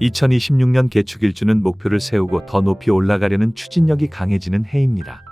2026년 개축일주는 목표를 세우고 더 높이 올라가려는 추진력이 강해지는 해입니다.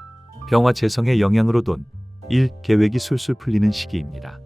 병화 재성의 영향으로 돈, 일 계획이 술술 풀리는 시기입니다.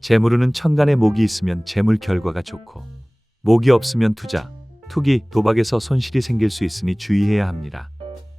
재물운은 천간에 목이 있으면 재물 결과가 좋고 목이 없으면 투자, 투기, 도박에서 손실이 생길 수 있으니 주의해야 합니다.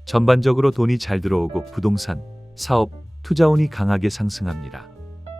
전반적으로 돈이 잘 들어오고 부동산, 사업, 투자운이 강하게 상승합니다.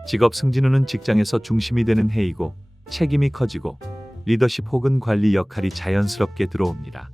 직업 승진운은 직장에서 중심이 되는 해이고 책임이 커지고 리더십 혹은 관리 역할이 자연스럽게 들어옵니다.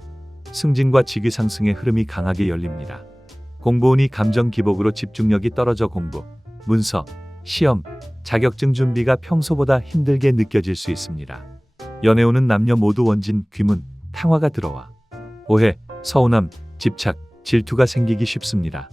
승진과 직위 상승의 흐름이 강하게 열립니다. 공부운이 감정 기복으로 집중력이 떨어져 공부, 문서, 시험, 자격증 준비가 평소보다 힘들게 느껴질 수 있습니다. 연애운은 남녀 모두 원진, 귀문, 탕화가 들어와 오해, 서운함, 집착, 질투가 생기기 쉽습니다.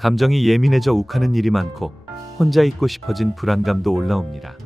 감정이 예민해져 욱하는 일이 많고 혼자 있고 싶어진 불안감도 올라옵니다.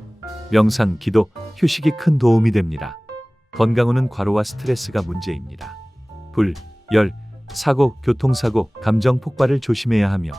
명상, 기도, 휴식이 큰 도움이 됩니다. 건강운은 과로와 스트레스가 문제입니다. 불, 열, 사고, 교통사고, 감정 폭발을 조심해야 하며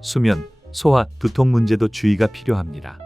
수면, 소화, 두통 문제도 주의가 필요합니다.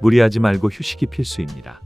무리하지 말고 휴식이 필수입니다.